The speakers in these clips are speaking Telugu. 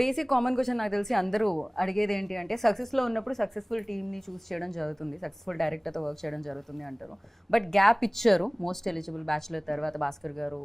బేసిక్ కామన్ క్వశ్చన్ నాకు తెలిసి అందరూ అడిగేది ఏంటి అంటే సక్సెస్లో ఉన్నప్పుడు సక్సెస్ఫుల్ టీమ్ని చూస్ చేయడం జరుగుతుంది సక్సెస్ఫుల్ డైరెక్టర్తో వర్క్ చేయడం జరుగుతుంది అంటారు. బట్ గ్యాప్ ఇచ్చారు మోస్ట్ ఎలిజిబుల్ బ్యాచులర్ తర్వాత భాస్కర్ గారు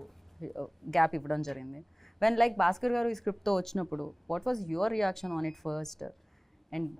గ్యాప్ ఇవ్వడం జరిగింది. వెన్ లైక్ భాస్కర్ గారు ఈ స్క్రిప్ట్తో వచ్చినప్పుడు what was your reaction on it first and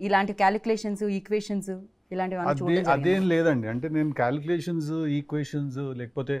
ఇలాంటి క్యాలిక్యులేషన్స్ ఈక్వేషన్స్ ఇలాంటివి అదే అదేం లేదండి. అంటే నేను క్యాలిక్యులేషన్స్ ఈక్వేషన్స్ లేకపోతే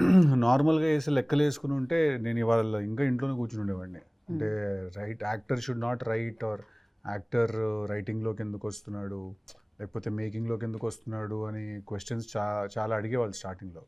నార్మల్గా వేసి లెక్కలు వేసుకుని ఉంటే నేను ఇవాళ ఇంకా ఇంట్లోనే కూర్చుని ఉండేవాడిని. అంటే right actor should not write or actor రైటింగ్లోకి ఎందుకు వస్తున్నాడు? లేకపోతే మేకింగ్లోకి ఎందుకు వస్తున్నాడు అని క్వశ్చన్స్ చా చాలా అడిగేవాళ్ళు స్టార్టింగ్లో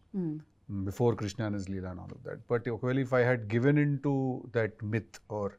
before Krishna is leela and all of that but ఒకవేళ if I had given in to that myth or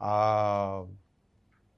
uh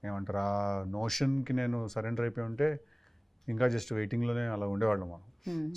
ఏమంటారు? ఆ నోషన్కి నేను సరెండర్ అయిపోయి ఉంటే ఇంకా జస్ట్ వెయిటింగ్లోనే అలా ఉండేవాళ్ళం మనం.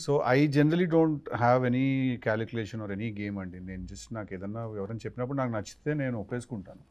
So I generally don't have any calculation or any game అండి. నేను జస్ట్ నాకు ఏదన్నా ఎవరైనా చెప్పినప్పుడు నాకు నచ్చితే నేను ఒప్పేసుకుంటాను.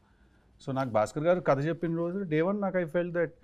సో నాకు భాస్కర్ గారు కథ చెప్పిన రోజు డే వన్ నాకు I fell that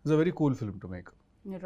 it's a very cool film to make.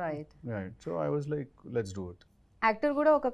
Right right so I was like let's do it. Actor కూడా ఒక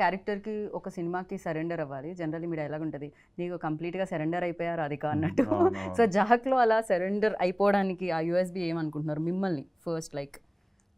క్యారెక్టర్కి ఒక సినిమాకి సరెండర్ అవ్వాలి. జనరల్లీ మీ డైలాగ్ ఉంటుంది నీకు కంప్లీట్గా సరెండర్ అయిపోయారు అది అన్నట్టు. అవును, సో జహక్లో అలా సరెండర్ అయిపోవడానికి ఆ యూఎస్బి ఏమనుకుంటున్నారు? మిమ్మల్ని ఫస్ట్ లైక్.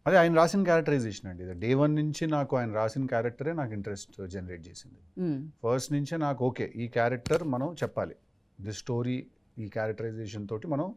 అదే ఆయన రాసిన క్యారెక్టరైజేషన్ అండి. డే వన్ నుంచి నాకు ఆయన రాసిన క్యారెక్టరే నాకు ఇంట్రెస్ట్ జనరేట్ చేసింది. ఫస్ట్ నుంచే నాకు ఓకే ఈ క్యారెక్టర్ మనం చెప్పాలి. ది స్టోరీ ఈ క్యారెక్టరైజేషన్ తోటి మనం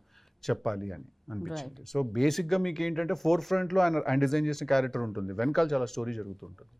చెప్పాలి అని అనిపించింది. సో బేసిక్గా మీకు ఏంటంటే ఫోర్ ఫ్రంట్లో ఆయన ఆయన డిజైన్ చేసిన క్యారెక్టర్ ఉంటుంది. వెనకాల చాలా స్టోరీ జరుగుతుంటుంది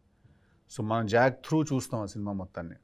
సో మనం జాక్ త్రూ చూస్తాం ఆ సినిమా మొత్తాన్ని.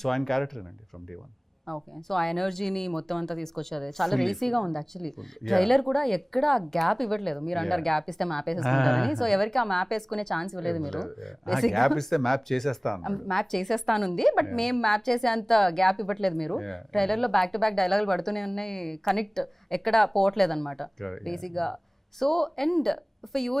సో ఆయన క్యారెక్టర్ అండి from day one okay. So uh ఎనర్జీని మొత్తం అంతా తీసుకొచ్చేది చాలా రేసీగా. ఉంది యాక్చువల్లీ. ట్రైలర్ కూడా ఎక్కడ గ్యాప్ ఇవ్వట్లేదు. మీరు అంటారు. గ్యాప్ ఇస్తే మ్యాప్ వేసేసుకుంటారని. సో ఎవరికి ఆ మ్యాప్ వేసుకునే ఛాన్స్ ఇవ్వలేదు మీరు. గా- గ్యాప్ ఇస్తే మ్యాప్ చేసేస్తా అన్నాడు. మ్యాప్ చేసేస్తానుంది. బట్. మేము మ్యాప్ చేసేంత గ్యాప్ ఇవ్వట్లేదు మీరు. ట్రైలర్లో బ్యాక్ టు బ్యాక్ డైలాగులు పడుతూనే ఉన్నాయి. కనెక్ట్ ఎక్కడ పోవట్లేదు అనమాట. బేసిక్గా so and for you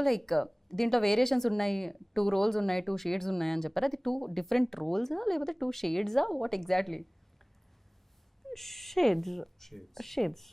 like దీంట్లో వేరియేషన్స్ ఉన్నాయి. టూ రోల్స్ ఉన్నాయి. టూ షేడ్స్ ఉన్నాయి అని చెప్పారు? అది టూ డిఫరెంట్ రోల్స్ లేకపోతే టూ షేడ్సా వాట్ ఎగ్జాక్ట్లీ షేడ్స్. షేడ్స్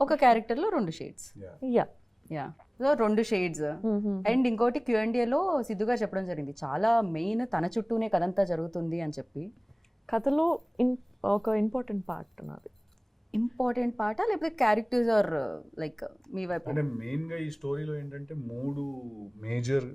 ఒక క్యారెక్టర్లో రెండు షేడ్స్. యా యా సో రెండు షేడ్స్ అండ్ ఇంకోటి క్యూఎండిఏలో సిద్ధుగా చెప్పడం జరిగింది. చాలా మెయిన్ తన చుట్టూనే కదంతా జరుగుతుంది అని చెప్పి. కథలో ఇన్ ఒక ఇంపార్టెంట్ పార్ట్ నాది ఇంపార్టెంట్ పాట లేకపోతే క్యారెక్టర్స్ ఆర్ లైక్ మీ వైపు? అంటే మెయిన్గా ఈ స్టోరీలో ఏంటంటే మూడు మేజర్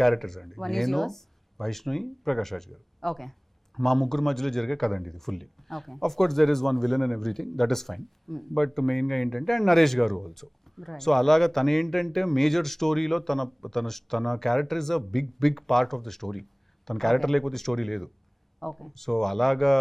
క్యారెక్టర్స్ అండి. వన్ ఈజ్ నేను వైష్ణవి ప్రకాష్ రాజ్ గారు. ఓకే మా ముగ్గురు మధ్యలో జరిగే కథ అండి ఇది fully of course there is one villain and everything that is fine. But మెయిన్గా ఏంటంటే అండ్ నరేష్ గారు ఆల్సో సో అలాగా తన ఏంటంటే మేజర్ స్టోరీలో తన తన తన character is a big big part of the story తన క్యారెక్టర్ లేకపోతే స్టోరీ లేదు. సో అలాగా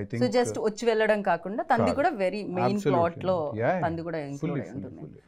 ఐ థింక్ జస్ట్ వచ్చి వెళ్ళడం కాకుండా తంది. కూడా వెరీ మెయిన్. ప్లాట్లో. తంది కూడా ఇంక్లూడ్ ఉంటుంది.